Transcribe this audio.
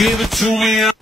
Give it to me.